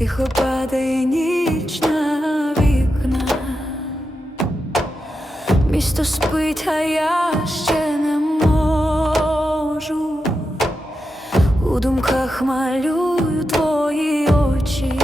тихо падає ніч на вікна. Місто спить, а я ще не можу. У думках малюю твої очі,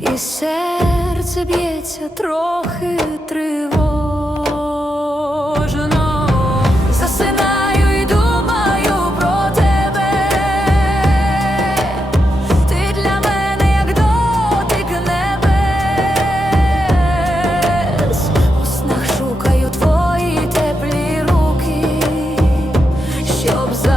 і серце б'ється трохи тривожно.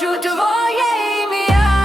Твоє ім'я,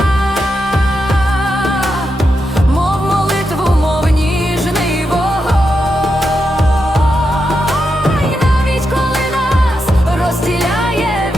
мов молитву, мов ніжний вогонь, навіть коли нас розділяє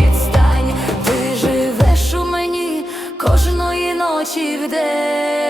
відстань, ти живеш у мені кожної ночі вдень.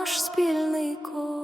наш спільнику.